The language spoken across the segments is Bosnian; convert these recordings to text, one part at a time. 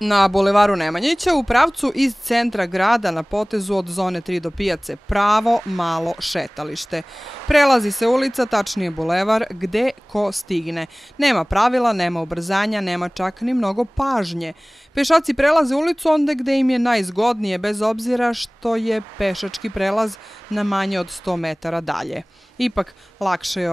Na bulevaru Nemanjića u pravcu iz centra grada na potezu od zone 3 do pijace pravo malo šetalište. Prelazi se ulica, tačnije bulevar, gde ko stigne. Nema pravila, nema ubrzanja, nema čak ni mnogo pažnje. Pešaci prelaze ulicu onda gde im je najzgodnije, bez obzira što je pešački prelaz na manje od 100 metara dalje. Ipak, lakše je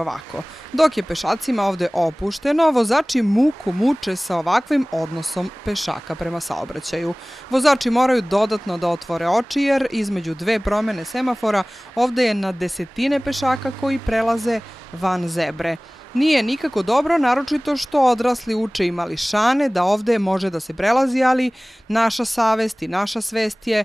ovako. Dok je pešacima ovde opušteno, vozači muku muče sa ovakvim odnosom pešaka prema saobraćaju. Vozači moraju dodatno da otvore oči jer između dve promene semafora ovde je na desetine pešaka koji prelaze van zebre nije nikako dobro, naročito što odrasli uče i mališane da ovde može da se prelazi, ali naša savest i naša svest je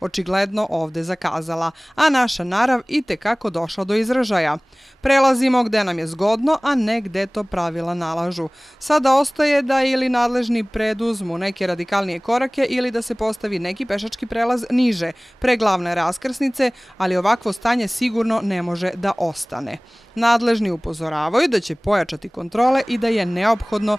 očigledno ovde zakazala, a naša narav i tekako došla do izražaja. Prelazimo gde nam je zgodno, a ne gde to pravila nalažu. Sada ostaje da ili nadležni preduzmu neke radikalnije korake ili da se postavi neki pešački prelaz niže, pre glavne raskrsnice, ali ovakvo stanje sigurno ne može da ostane. Nadležni upozoravaju da će pojačati kontrole i da je neophodno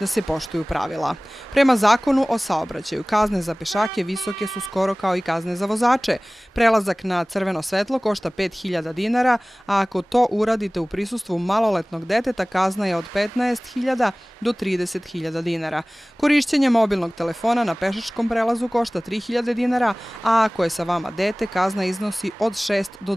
da se poštuju pravila. Prema zakonu o saobraćaju, kazne za pešake visoke su skoro kao i kazne za vozače. Prelazak na crveno svetlo košta 5000 dinara, a ako to uradite u prisustvu maloletnog deteta, kazna je od 15.000 do 30.000 dinara. Korišćenje mobilnog telefona telefona na pešačkom prelazu košta 3.000 dinara, a ako je sa vama dete, kazna iznosi od 6 do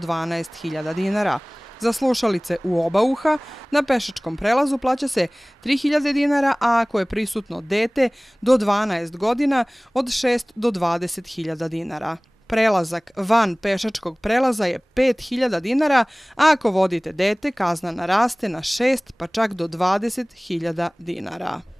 12.000 dinara. Za slušalice u oba uha na pešačkom prelazu plaća se 3000 dinara, a ako je prisutno dete do 12 godina od 6 do 20.000 dinara. Prelazak van pešačkog prelaza je 5000 dinara, a ako vodite dete, kazna naraste na 6 pa čak do 20.000 dinara.